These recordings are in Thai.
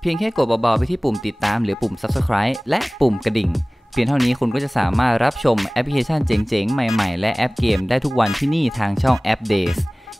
เพียงแค่กดเบาๆไปที่ปุ่มติดตามหรือปุ่ม subscribe และปุ่มกระดิ่ง เพียงเท่านี้คุณก็จะสามารถรับชมแอปพลิเคชันเจ๋งๆ ใหม่ๆ และแอปเกมได้ทุกวันที่นี่ทางช่องแอป Days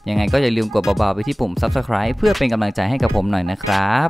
ยังไงก็อย่าลืมกดเบาๆไปที่ปุ่ม subscribe เพื่อเป็นกำลังใจให้กับผมหน่อยนะครับ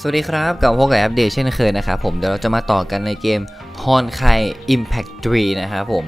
สวัสดีครับ กับพบกับ APPDAYS เช่นเคยนะครับผมเดี๋ยวเราจะมาต่อกันในเกม h o n k a i Impact 3 นะครับผม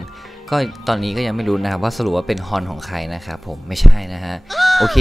ก็ตอนนี้ก็ยังไม่รู้นะครับว่าสรุปว่าเป็นฮอนของใครนะครับผมไม่ใช่นะฮะโอเค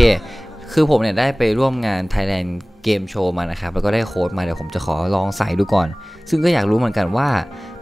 คือผมเนี่ยได้ไปร่วมงาน Thailand Game Show มานะครับแล้วก็ได้โค้ดมาเดี๋ยวผมจะขอลองใส่ดูก่อน ซึ่งก็อยากรู้เหมือนกันว่า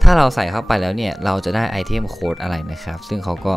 ถ้าเราใส่เข้าไปแล้วเนี่ยเราจะได้ไอเทมโค้ดอะไรนะครับ ซึ่งเขาก็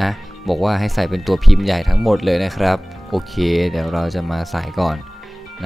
นะบอกว่าให้ใส่เป็นตัวพิมพ์ใหญ่ทั้งหมดเลยนะครับ โอเค เดี๋ยวเราจะมาใส่ก่อน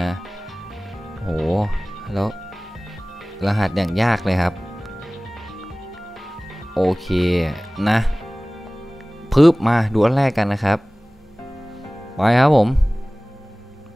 นะโหแล้วรหัสอย่างยากเลยครับ โอเคนะพึบมาดูอันแรกกันนะครับ ไปครับผม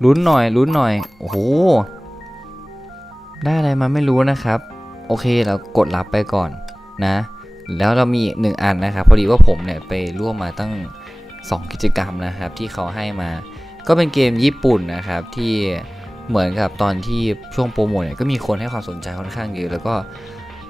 ลุ้นหน่อยลุ้นหน่อย โอ้โห ได้อะไรมาไม่รู้นะครับ โอเคเรากดรับไปก่อนนะ แล้วเรามีอีกหนึ่งอันนะครับ พอดีว่าผมเนี่ยไปร่วมมาตั้ง 2 กิจกรรมนะครับ ที่เขาให้มา ก็เป็นเกมญี่ปุ่นนะครับที่เหมือนกับตอนที่ช่วงโปรโมทเนี่ยก็มีคนให้ความสนใจค่อนข้างเยอะแล้วก็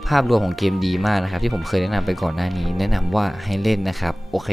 ภาพรวมของเกมดีมากนะครับ ที่ผมเคยแนะนำไปก่อนหน้านี้ แนะนำว่าให้เล่นนะครับ โอเค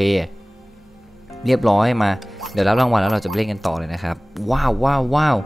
เรียบร้อยมา เดี๋ยวรับรางวัลแล้วเราจะเล่นกันต่อเลยนะครับ ว้าวว้าวว้าว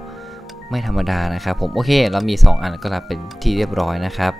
ไม่ธรรมดานะครับ ผมโอเค เรามี 2 อันก็รับเป็นที่เรียบร้อยนะครับ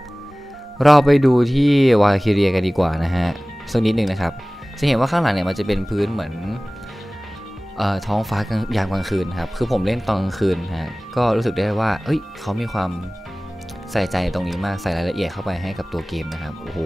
เราไปดูที่วาคิเรียกันดีกว่านะฮะสักนิดหนึ่งนะครับจะเห็นว่าข้างหลังเนี่ยมันจะเป็นพื้นเหมือนออท้องฟ้ากลางยามกลางคืนครับ คือผมเล่นตอนกลางคืนฮะ ก็รู้สึกได้ว่า เอ้ย เขามีความ ใส่ใจตรงนี้มากใส่รายละเอียดเข้าไปให้กับตัวเกมนะครับ โอ้โห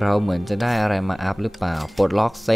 เราเหมือนจะได้อะไรมาอัพหรือเปล่า ปลดล็อกเซ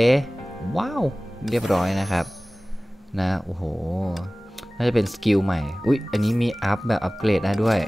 ว้าว เรียบร้อยนะครับ นะ โอ้โห น่าจะเป็นสกิลใหม่ อุ๊ย อันนี้มีอัพแบบอัปเกรดได้ด้วย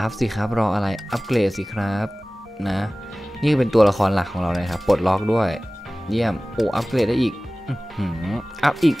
อัพสิครับ รออะไร อัปเกรดสิครับ นะ นี่เป็นตัวละครหลักของเราเลยครับ ปลดล็อกด้วย เยี่ยม โอ้อัปเกรดได้อีกอื้มอัพอีก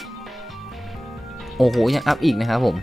โอ้โห ยังอัพอีกนะครับผม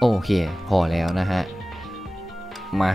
โอเค พอแล้วนะฮะ มา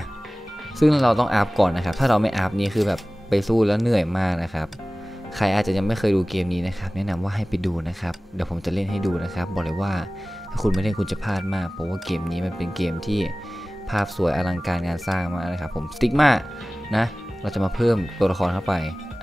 ซึ่งเราต้องอัพก่อนนะครับ ถ้าเราไม่อัพนี่คือแบบไปสู้แล้วเหนื่อยมากนะครับ ใครอาจจะยังไม่เคยดูเกมนี้นะครับ แนะนำว่าให้ไปดูนะครับ เดี๋ยวผมจะเล่นให้ดูนะครับ บอกเลยว่าถ้าคุณไม่เล่นคุณจะพลาดมาก เพราะว่าเกมนี้มันเป็นเกมที่ภาพสวยอลังการงานสร้างมากนะครับ ผมสติ๊กมานะ เราจะมาเพิ่มตัวละครเข้าไป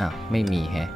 อ้าว ไม่มีแฮะ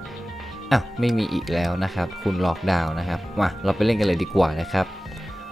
อ้าว ไม่มีอีกแล้วนะครับ คุณล็อกดาวน์นะครับ มา เราไปเล่นกันเลยดีกว่านะครับ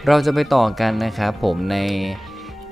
เราจะไปต่อกันนะครับ ผมใน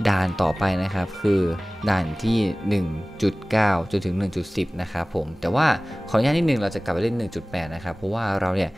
ด่านต่อไปนะครับคือด่านที่ 1.9 จนถึง 1.10 นะครับผม แต่ว่าขออนุญาตนิดนึงเราจะกลับไปเล่น 1.8 นะครับ เพราะว่าเราเนี่ย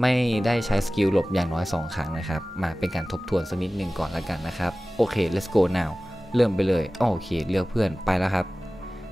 ไม่ได้ใช้สกิลหลบอย่างน้อย 2 ครั้งนะครับ มาเป็นการทบทวนสักนิดหนึ่งก่อนละกันนะครับ โอเค let's go now เริ่มไปเลยโอเค เลือกเพื่อนไปแล้วครับ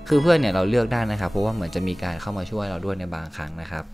คือเพื่อนเนี่ยเราเลือกได้นะครับ เพราะว่าเหมือนจะมีการเข้ามาช่วยเราด้วยในบางครั้งนะครับ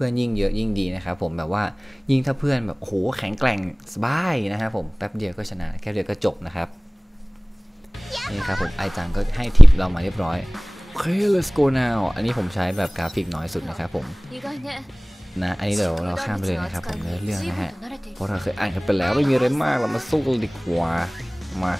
พื่อนยิ่งเยอะยิ่งดีนะครับผมแบบว่ายิ่งถ้าเพื่อนแบบโหแข็งแกร่งสบายนะครับผมแป๊บเดียวก็ชนะแค่เดียวก็จบนะครับนี่ครับผมไอจังก็ให้ทิปเรามาเรียบร้อยโอเค let's go now อันนี้ผมใช้แบบกราฟิกน้อยสุดนะครับผมนะอันนี้เดี๋ยวเราข้ามไปเลยนะครับผมเรื่องนะฮะเพราะเราเคยอ่านกันไปแล้วไม่มีอะไรมากเรามาสู้กันดีกว่ามา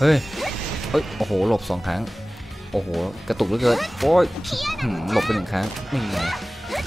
เฮ้ยเอ้ยโอ้โหหลบสองครั้งโอ้โหกระตุกเหลือเกินโอ้ยหลบไปหนึ่งครั้งนี่ไง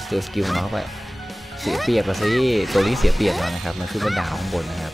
เจอสกิลของเขาไปเสียเปรียบละสิตัวนี้เสียเปรียบแล้วนะครับ มันขึ้นเป็น down ข้างบนนะครับ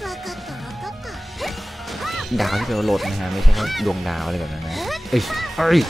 down ที่เป็นลดนะฮะไม่ใช่ว่าดวงดาวอะไรแบบนั้นนะเอ้ยเอ้ย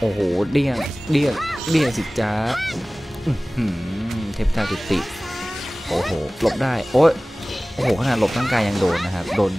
โอ้โหเดี้ยงเดี้ยงเดี้ยงสิจ้าเทพเจ้าจุติโอ้โหหลบได้โอ้ยโอ้โหขนาดหลบร่างกายยังโดนนะครับโดน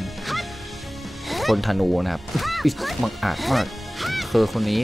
คนธนูนะครับอิบังอาจมากเธอคนนี้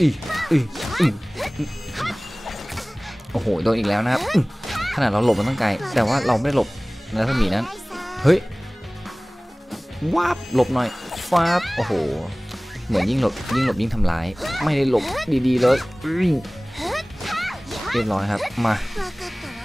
อีอีอี อ้โหโดนอีกแล้วนะครับอื้อขนาดเราหลบมันตั้งไกลแต่ว่าเราไม่ได้หลบนะถ้ามีนั้นเฮ้ยวาบหลบหน่อยฟาบโอ้โห เหมือนยิ่งหลบยิ่งหลบยิ่งทำร้าย ไม่ได้หลบดีๆเลยอื้อเรียบร้อยครับมา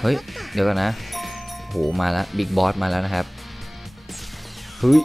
เฮ้ยเดี๋ยวกันนะโหมาแล้วบิ๊กบอสมาแล้วนะครับเฮ้ย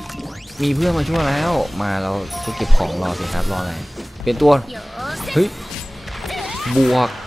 มีเพื่อนมาช่วยแล้ว มาเราก็เก็บของรอสิครับรออะไรเป็นตัวよเฮ้ยบวกไม่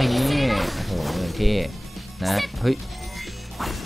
นี่โอ้โหเท่นะเฮ้ย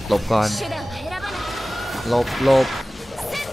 หลบก่อนหลบหลบ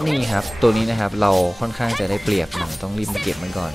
นี่ครับ ตัวนี้นะครับเราค่อนข้างจะได้เปรียบหน่อต้องรีบมาเก็บมันก่อน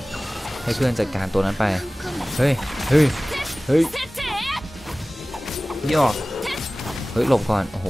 ให้เพื่อนจัดการตัวนั้นไป เฮ้ยเฮ้ยเฮ้ยนี่ออกเฮ้ยหลบก่อนโอ้โห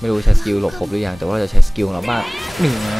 ไม่รู้ใช้สกิลหลบครบหรือยังแต่ว่าจะใช้สกิลของเราบ้างนี่ไง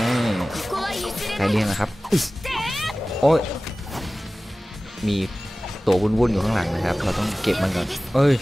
guardian นะครับโอ้ยมี ตัววุ่นๆอยู่ข้างหลังนะครับ เราต้องเก็บมันก่อน เอ้ย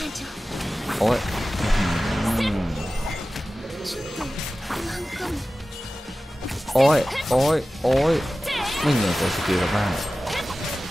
โอ้ยโอ้ย โอ้ย โอ้ยไม่เหนื่อยตัวสกิลมาก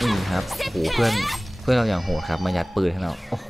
นี่ครับโอ้โหเพื่อน เพื่อนเราอย่างโหดครับ มายัดปืนให้เรา โอ้โห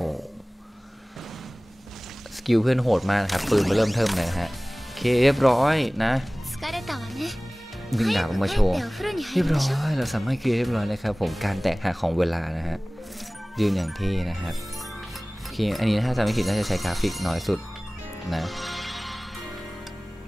สกิลเพื่อนโหดมากครับ ปืนมาเริ่มเทิ่มเลยนะฮะโอเคเรียบร้อยนะดึงดาบมาโชว์ เรียบร้อย เราสามารถเคลียร์เรียบร้อยเลยครับผม การแตกหักของเวลานะฮะ ยืนอย่างเท่นะครับโอเคอันนี้ถ้าจำไม่ผิดน่าจะใช้กราฟิกน้อยสุดนะ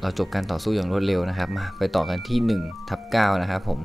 เราจบการต่อสู้อย่างรวดเร็วนะครับมาไปต่อกันที่1ทับ9นะครับผม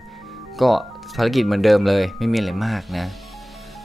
ก็ภารกิจเหมือนเดิมเลยไม่มีอะไรมากนะ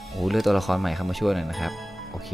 โอ้เลือกตัวละครใหม่เข้ามาช่วยหน่อยนะครับโอเค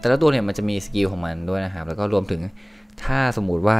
แต่ละตัวเนี่ยมันจะมีสกิลของมันด้วยนะครับ แล้วก็รวมถึงถ้าสมมุติว่า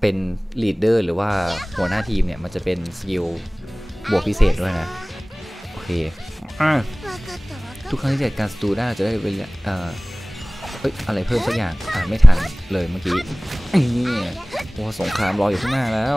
เป็น leader หรือว่าหัวหน้าทีมเนี่ยมันจะเป็นสกิลบวกพิเศษด้วยนะ โอเค ทุกครั้งที่จัดการศัตรูได้าจะได้เวลาเอ่อเอ้ยอะไรเพิ่มสักอย่างอ่าไม่ทันเลยเมื่อกี้นี่โอ้สงครามรออยู่ข้างหน้าแล้ว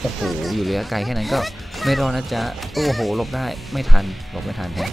โอ้โหอยู่ระยะไกลแค่นั้นก็ไม่รอดนะจ๊ะโอ้โหหลบได้ไม่ทันหลบไม่ทันแฮะ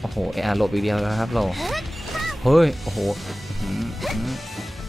โอ้โหเออาหลบอีกเดียวแล้วครับเราเฮ้ยโอ้โหอื้อหืออื้อหือ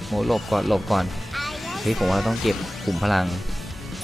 โหหลบก่อนหลบก่อนเฮ้ยผมว่าต้องเก็บกลุ่มพลัง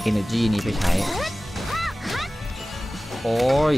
energy นี้ไปใช้โอ้ย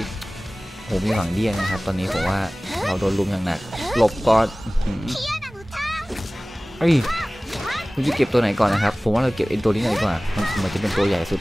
ผมมีหวังเดียนะครับ ตอนนี้ผมว่าเราโดนลุมอย่างหนักหลบก่อนเฮ้ยคุณจะเก็บตัวไหนก่อนนะครับผมว่าเราเก็บเอ็นตัวนี้หน่อยดีกว่ามันเหมือนจะเป็นตัวใหญ่สุด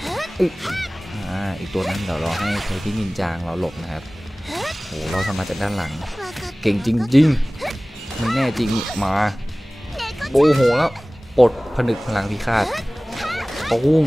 อ่าอีกตัวนั้นเดี๋ยวรอให้ใช้พี่นินจางเราหลบนะครับโอ้เราทำมาจากด้านหลัง เก่งจริงๆมันแน่จริงมาโอ้โหแล้วปลดผนึกพลังพิฆาตปุ้ง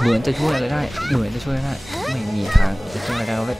เหมือนจะช่วยอะไรได้ เหมือนจะช่วยได้ ไม่มีทางจะช่วยอะไรได้เลย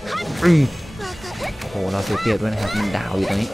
โอ้โห เราเสียเปรียบด้วยนะครับมีดาวอยู่ตรงนี้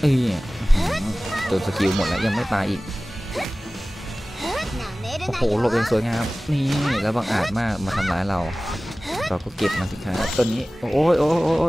เอ้ยโดนสกิลหมดแล้วยังไม่ตายอีก โอ้โห หลบเองสวยงาม นี่ แล้วบางอาจมาก มาทำร้ายเรา เราก็เก็บมาสิครับตอนนี้ โอ้ยโอ้โอ้โอ้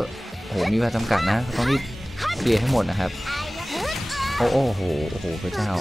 โห มีเวลาจำกัดนะ ต้องรีบเคลียร์ให้หมดนะครับ โอ้โห โอ้โห พระเจ้า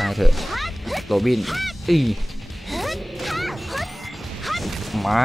ตายเถอะ โรบิน อี มา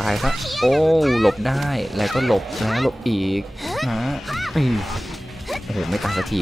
ตายซะโอ้หลบได้แล้วก็หลบแล้วหลบอีกนะโอ้โหไม่ตายสักที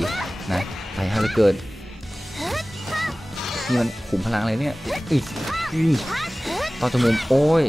นะตายฮาเลืเกินนี่มันขุมพลังอะไรเนี่ยอีกต่อจมูกโอ้ย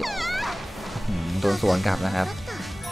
โดนสวนกลับนะครับ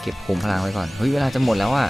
เก็บขุมพลังไว้ก่อนเฮ้ยเวลาจะหมดแล้วอะ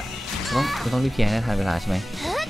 ต้องต้องรีบเพียร์ให้ทันเวลาใช่ไหม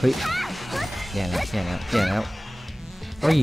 เฮ้ยแย่แล้วแย่แล้วแย่แล้วเฮ้ย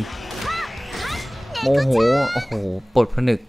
โมโห โอ้โห ปลดผนึก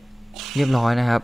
เรียบร้อยนะครับ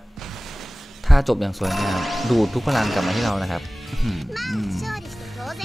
ถ้าจบอย่างสวยงาม ดูดทุกพลังกลับมาที่เรานะครับ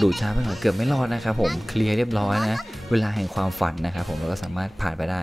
ดูช้าไปหน่อยเกือบไม่รอดนะครับผม เคลียร์เรียบร้อยนะ เวลาแห่งความฝันนะครับผมเราก็สามารถผ่านไปได้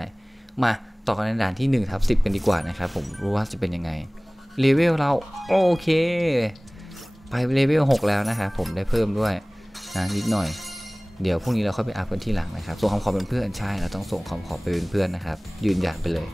มาต่อกันในด่านที่1ทับสิกันดีกว่านะครับผมรู้ว่าจะเป็นยังไงเลเวลเราโอเค ไปเลเวล6แล้วนะครับผมได้เพิ่มด้วยนะนิดหน่อย เดี๋ยวพรุ่งนี้เราค่อยไปอัพกันที่หลังนะครับส่งคำขอเป็นเพื่อนใช่เราต้องส่งคำขอไปเป็นเพื่อนนะครับ ยืนยันไปเลย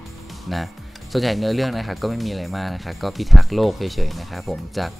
นะส่วนใหญ่เนื้อเรื่องนะครับก็ไม่มีอะไรมากนะครับก็พิทักษ์โลกเฉยๆนะครับผมจาก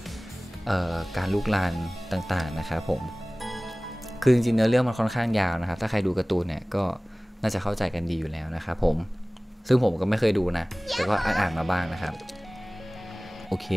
การรุกรานต่างๆนะครับผมคือจริงๆเนื้อเรื่องมันค่อนข้างยาวนะครับ ถ้าใครดูการ์ตูนเนี่ยก็น่าจะเข้าใจกันดีอยู่แล้วนะครับผมซึ่งผมก็ไม่เคยดูนะ แต่ก็อ่านมาบ้างนะครับ โอเค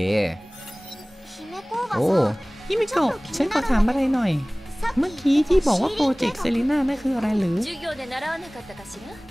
โอ้ฮิมิโกะฉันขอถามอะไรหน่อย เมื่อกี้ที่บอกว่าโปรเจกต์เซรีน่านั่นคืออะไรหรือ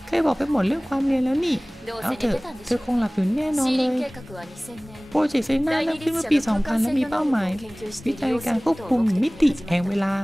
เคยบอกไปหมดเรื่องความเรียนแล้วนี่ เอาเถอะเธอคงหลับอยู่แน่นอนเลย โปรเจกต์เซรีน่าเริ่มขึ้นเมื่อปี 2000 และมีเป้าหมาย วิจัยการควบคุมมิติแห่งเวลา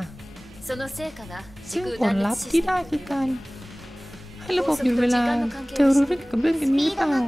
ซึ่งผลลัพธ์ที่ได้คือการให้ระบบหยุดเวลา เธอรู้เรื่องกับเรื่องนี้หรือเปล่า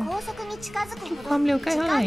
ความเร็วใกล้เท่าไหร่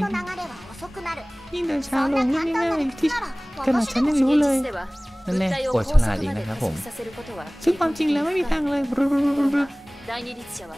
ยิ่งเดินช้าลงเรื่อยๆที่ขนาดฉันยังรู้เลย นั่นแน่ปวดฉลาดอีกนะครับผม ซึ่งความจริงแล้วไม่มีทางเลย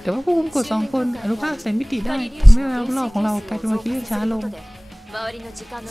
แต่ว่าผู้คุมกดสองคนอนุภาคแสงมิติได้ทำให้เวลาหลอกของเรากลายเป็นวาคิเรียช้าลง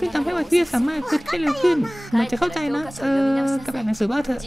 ซึ่งทำให้วาคิเรียสามารถขึ้นได้เร็วขึ้นมันจะเข้าใจนะ เออกระแบบหนังสือบ้าเถอะ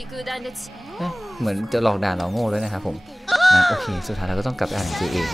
เหมือนจะหลอกด่าเราโง่ด้วยนะครับผมนะโอเค สุดท้ายเราก็ต้องกลับไปอ่านหนังสือเอง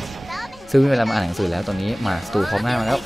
ซึ่งเวลามาอ่านหนังสือแล้วตอนนี้มาสตูพร้อมหน้ามาแล้ว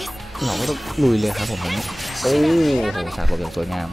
เราก็ต้องลุยเลยครับผมโอ้โหฉากบอย่างสวยงาม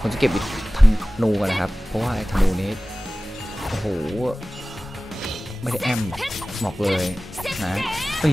ผมจะเก็บอีกธนูกันนะครับ เพราะว่าไอ้ธนูนี้ โอ้โห ไม่ได้แอมบอกเลยนะปี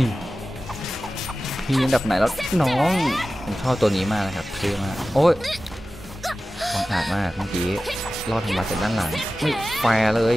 พี่อันดับไหนแล้วน้องผมชอบตัวนี้มากนะครับเท่มากโอ้ยบังอาจมากเมื่อกี้รอดทำลายจากด้านหลังไม่แฟร์เลย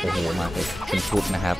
โอ้โหมาเป็นชุดนะครับ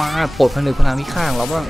มาปลดผนึกพลังที่ข้างเราบ้าง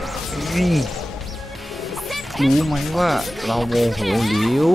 รู้ไหมว่าเราโมโหหลิว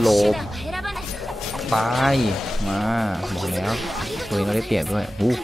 หลบตายมาบอกแล้วตัวเองก็ได้เปรียบด้วยอู้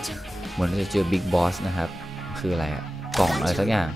เหมือนจะเจอบิ๊กบอสนะครับ คืออะไรอะกล่องอะไรสักอย่าง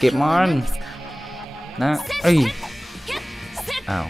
เก็บมันนะเอ้ยอ้าว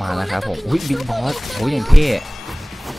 มาแล้วครับผมอุ้ยบิ๊กบอสโอ้ยอย่างเท่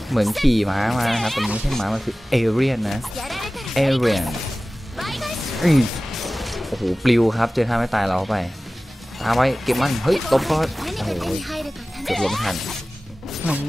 เหมือนขี่ม้ามานะครับตอนนี้ใช่ม้ามันคือเอเรียนนะเอเลี่ยนโอ้โหปลิวครับ เจอท่าไม้ตายเราไป ตามไปเก็บมัน เฮ้ยตบก็โอ้โหเกือบล้มทัน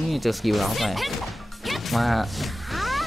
นี่เจอสกิลแล้วไป มา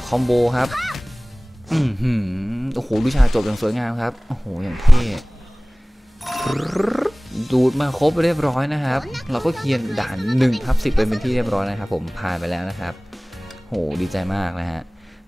combo ครับอือหือโอ้โหวิชาจบอย่างสวยงามครับ โอ้โห อย่างเท่ดูดมาครบเรียบร้อยนะครับ เราก็เคลียร์ด่าน1ทับสิบไปเป็นที่เรียบร้อยนะครับผมผ่านไปแล้วนะครับโหดีใจมากนะฮะ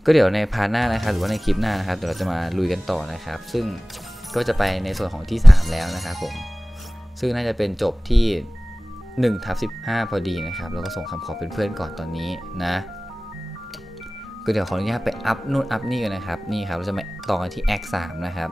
ก็เดี๋ยวใน part หน้านะครับหรือว่าในคลิปหน้านะครับเดี๋ยวเราจะมาลุยกันต่อนะครับ ซึ่งก็จะไปในส่วนของที่ 3 แล้วนะครับผม ซึ่งน่าจะเป็นจบที่1ทับ15 พอดีนะครับ แล้วก็ส่งคำขอเป็นเพื่อนก่อนตอนนี้นะก็เดี๋ยวขออนุญาตไปอัพนู่นอัพนี่กันนะครับ นี่ครับเราจะมาต่อกันที่ Act 3นะครับ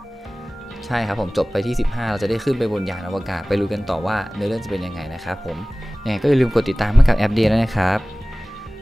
ใช่ครับผมจบไปที่ 15 เราจะได้ขึ้นไปบนยานอวกาศไปรู้กันต่อว่าเนื้อเรื่องจะเป็นยังไงนะครับผมยังไงก็อย่าลืมกดติดตามมากับแอปเดียด้วยนะครับ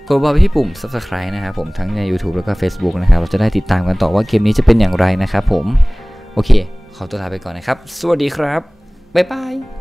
กดบอลไปที่ปุ่ม subscribe นะครับผมทั้งใน YouTube แล้วก็ Facebook นะครับ เราจะได้ติดตามกันต่อว่าเกมนี้จะเป็นอย่างไรนะครับผม โอเค ขอตัวลาไปก่อนนะครับ สวัสดีครับ บ๊ายบาย